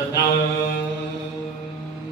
ਸਤਨਾਮ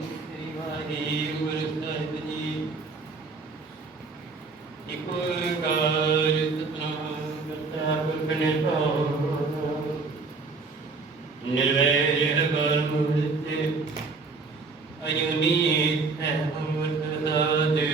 ਸ੍ਰੀ ਵਾਹਿਗੁਰੂ ਸਾਹਿਬ ਜੀ ਇਕ ਓੰਕਾਰ ਸਤਨਾਮ ਕਰਤਾ ਪੁਰਖ ਨਿਰਭਉ ਨਿਰਵੈਰ ਨਿਰਭਉ ਮੂਰਤਿ ਅਯੁਨੀ ਅਹਮੁ ਕਰਤਾ ਦੇ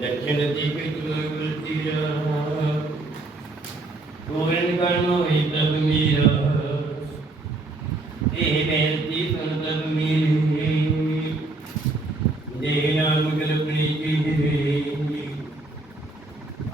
ਲਖਣ ਦੀ ਕੋਈ ਗੁਰੂ ਗੁਰੂ ਜੀ ਰਹਾ ਗੋਬਿੰਦ ਕਰਨੋ ਹੀ ਤਬ ਮੀਰਾ ਇਹ ਬੇਨਤੀ ਸੁਨ ਤਬ ਮੀਰੀ। ਦੇ ਨਾਮ ਗਲਪਣੀ ਕੀ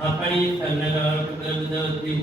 ਆਪਣੀ ਸੰਨਦਾਰ ਪ੍ਰਭ ਦਾਤੀ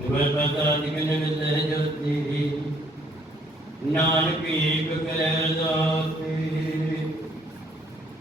ਗੁਰ ਪਤਾ ਦਿਗਨ ਸਹਿਜਤੀ ਨਾਨਕ ਏਕ ਕਰੈ ਦਾਤੇ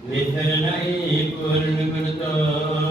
ਨਿਤਰ ਨਹੀਂ ਪੂਰਨ ਗੁਰਤਾ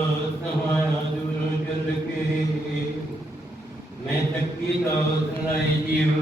ਕਿਨਾਤ ਨਹੀਂ ਜੀਵ?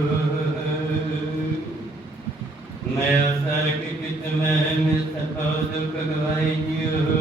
ਮੈਂ ਸਰਕ ਕਿਤ ਮੈਂ ਸਤੋ ਦੁਖ ਗਵਾਈ ਜੀਵ।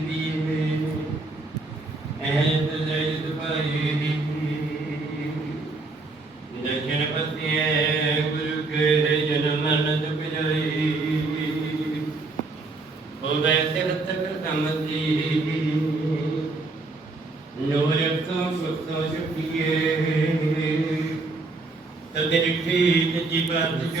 ਪੀੜੀ ਤਜੀ ਪਤਿਕ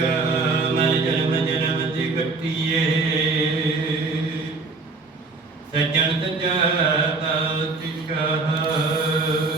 ਮਨ ਜਨਮ ਜਨਮ ਤੇ ਕੱਟੀਏ ਸਜਣ ਤਜਾ ਤਿਕ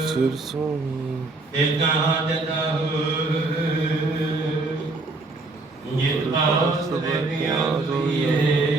ਸੁਰ ਸੋਮੀ ਤੇ ਕਹਾ ਦਤਾ ਹੋ ਨਿਤ ਆਸ ਦੇ ਪਿਆ ਹੋਈਏ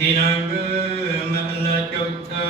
ਤਿਰੰਗ ਮਹਲਾ ਚੌਥਾ।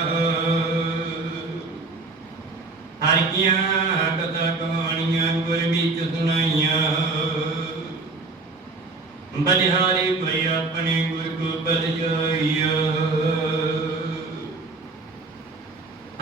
ਹਰ ਕੀਆਂ ਕਥਾ ਕਹਾਣੀਆਂ ਗੁਰ ਵਿੱਚ ਸੁਣਾਈਆਂ। ਬਲਿਹਾਰੀ ਭਈ ਆਪਣੇ ਗੁਰ ਕੋ ਬਲ ਜਾਈਆ।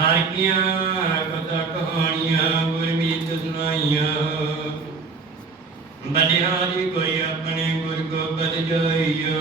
ਹਰ ਕੀਆਂ ਕਥਾ ਕਹਾਣੀਆਂ ਗੁਰ ਵਿੱਚ ਸੁਣਾਈਆਂ। ਬਲਿਹਾਰੀ ਕੋਈ ਆਪਣੇ ਗੁਰ ਕੋ ਬਲ ਜਾਈਆ।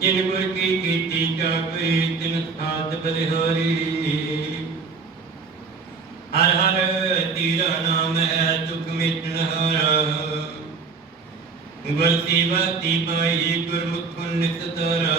ਜਿਨ ਗੁਰ ਕੀ ਕੀਤੀ ਚਾਪੀ ਤਿਨ ਸਾਧ ਬਲਿਹਾਰੀ। ਹਰ ਹਰ ਤੀਰਾ ਨਾਮ ਹੈ ਦੁਖ ਮਿਟਣ ਹਾਰਾ। ਗੁਰ ਸੇਵਾ ਤੀ ਪਾਈ ਗੁਰਮੁਖ ਨਿਤਰਾ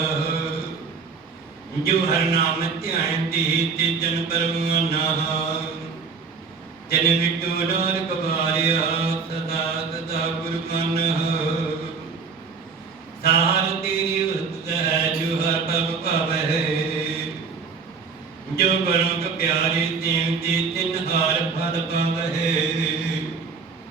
ਜੋ ਹਰ ਨਾਮ ਧਿਆਨ ਦੀ ਤੇ ਜਨ ਪਰਮਾਨਾ ਜਨ ਵਿਟੋ ਡੋਰ ਕਬਾਰਿਆ, ਸਦਾ ਸਦਾ ਗੁਰ ਮਨ ਸਾਰ ਜੋ ਗੁਰੂ ਕ ਪਿਆਰੇ ਤੇਨ ਦੀ ਤਿਨ ਹਾਰ ਫਲ ਪਾਵੈ।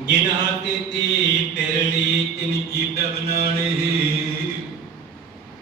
ਜਿਨ ਹਾਤੇ ਤੀ ਪਿਰਲੀ ਤਿਨ ਜੀਵ ਬਨਾਣੇ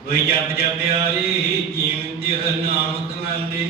ਕੋਈ ਜਪ ਜਪ ਪਿਆਰੇ ਜੀਵਨ ਦੇ ਨਾਮ ਸਮਾਲੇ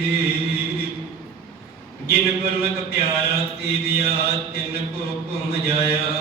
ਜਿਨ ਗੁਰਮੁਖ ਪਿਆਰਾ ਸੇਵਿਆ ਤਿਨ ਕੋ ਘੁਮ ਜਾਇਆ।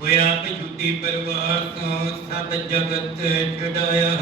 ਹੋਇਆ ਆਪ ਛੁੱਟੀ ਪਰਿਵਾਰ ਤੋਂ ਸਭ ਜਗਤ ਛਡਾਇਆ।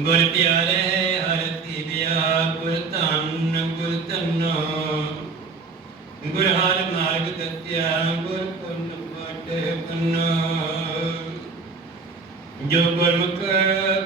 ਗੁਰ ਪਿਆਰੇ ਹਰ ਸੇਵਿਆ ਗੁਰ ਧੰਨ, ਗੁਰ ਧੰਨਾ। ਗੁਰ ਹਰ ਮਾਰਗ ਦੱਸਿਆ ਗੁਰ ਪੁੰਨ ਪਾਟੇ ਪੁੰਨਾ। ਜੋ ਗੁਰਮੁਖ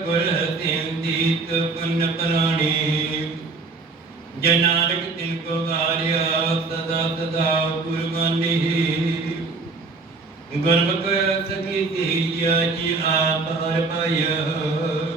ਗੁਰ ਹਤਿੰਦੀ ਪੁੰਨ ਪ੍ਰਾਣੀ। ਜਨਾਨਕ ਤਿਨ ਕੋ ਵਾਰਿਆ, ਸਦਾ ਸਦਾ ਗੁਰਬਾਨੀ ਗੁਰਮੁਖ ਸਖੀ ਤੇਜਿਆ ਜੀ ਆਪ ਹਰ ਪਾਇਆ।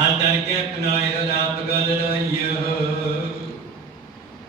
ਹਰ ਕੇ ਅਪਨਾਏ ਰਾਤ ਗਲ ਲਾਇਆ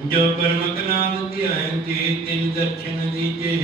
ਜੋ ਗੁਰਮੁਖ ਨਾਮ ਧਿਆਨ ਜੀ ਤਿਨ ਦਰਸ਼ਨ ਦੀਜੇ।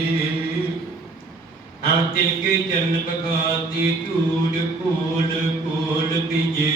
ਹਮ ਤਿਨ ਕੇ ਚਰਨ ਪਗਾਤੀ ਧੂੜ ਕੋਲ ਕੋਲ ਬੀਜੇ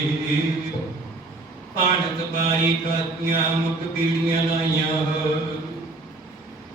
ਪਾਣਤ ਬਾਈ ਕਾਤੀਆਂ ਮੁਖ ਪੀੜੀਆਂ ਲਾਈਆਂ।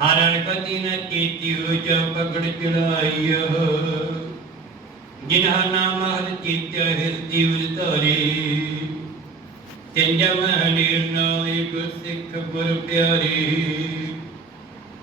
ਹਰਨ ਕਤੀ ਨ ਕੀਤੀ ਹੋ ਜੋ ਪਕੜ ਚੜਾਈ ਜਿਨ ਨਾਮ ਹਰ ਚੀਤਿ ਹਿਰਦੀ ਉਰ ਤਿੰਨ ਜਮ ਨਿਰਨੋ ਇੱਕ ਸਿੱਖ ਗੁਰ ਪਿਆਰੀ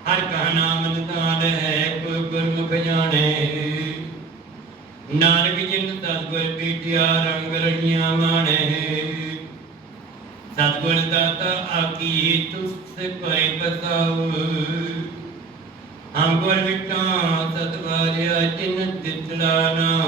ਹਰ ਕਾ ਨਾਮ ਨਿਤਾਨ ਹੈ ਕੋ ਗੁਰਮੁਖ ਜਾਣੇ ਨਾਨਕ ਜਿਨ ਸਤਿਗੁਰ ਪੀਠਿਆ ਰੰਗ ਰਣੀਆਂ ਮਾਣੇ ਸਤਿਗੁਰ ਦਾਤਾ ਆਕੀ ਤੁਸ ਕੋਈ ਬਸਾਉ ਹਮ ਗੁਰ ਵਿਟਾ ਸਤਵਾਰਿਆ ਜਿਨ ਦਿਤੜਾ ਨਾ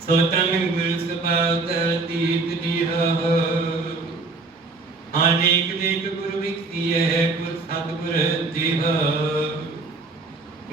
ਸੋ ਤਨ ਗੁਰ ਸਭਾ ਧਰਤੀ ਤਨੀਹਾ ਅਨੇਕ ਵੇਕ ਗੁਰ ਵਿਖਤੀ ਹੈ, ਗੁਰ ਸਤਿਗੁਰ ਦੇਹਾ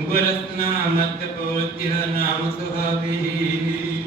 ਗੁਰ ਨਾਮਤ ਬੋਧਿਆ ਨਾਮ ਸੁਹਾਵੀ।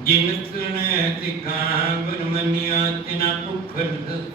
ਜਿਨ ਸੁਣੈ ਸਿਖਾਂ ਗੁਰ ਮੰਨਿਆ, ਤਿਨਾ ਭੁਖ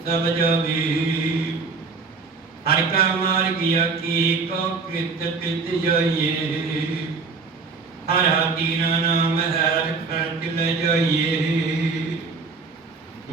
ਸਭ ਜਾਵੀ। ਹਰ ਕਾ ਮਾਰ ਗਿਆ ਕੀ ਕੋ ਕ੍ਰਿਤ ਪਿਤ ਜਾਈਏ। ਹਰ ਦੀਨਾ ਨਾਮ ਹਰ ਖੰਡ ਲੈ ਜਾਈਏ।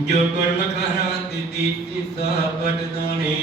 ਜੋ ਗੁਰਮੁਖ ਹਰਾ ਦਿੱਤੀ ਸਾ ਪਟਦਾਣੇ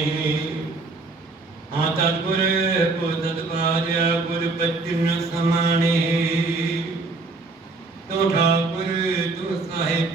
ਹਾਂ ਤਤਗੁਰ ਬੋਧਤ ਬਾਜਾ ਗੁਰ ਬਚਨ ਸਮਾਣੇ। ਤੋ ਠਾਕੁਰ ਤੂੰ ਸਾਹਿਬ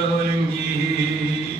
ਆਪੀ ਬਹੁਰੰਗੀ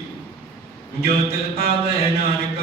ਜੋ ਤਿਲ ਪਾਵੈ ਨਾਨਕ,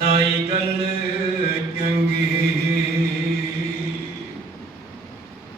ਸਾਈ ਗੱਲ ਚੰਗੀ।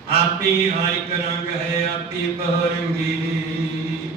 ਆਪੀ ਹਰਿ ਕਰੰਗ ਹੈ, ਆਪੀ ਬਹੁਰੰਗੀ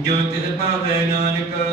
ਜੋ ਤਿਲ ਪਾਵੈ ਨਾਨਕ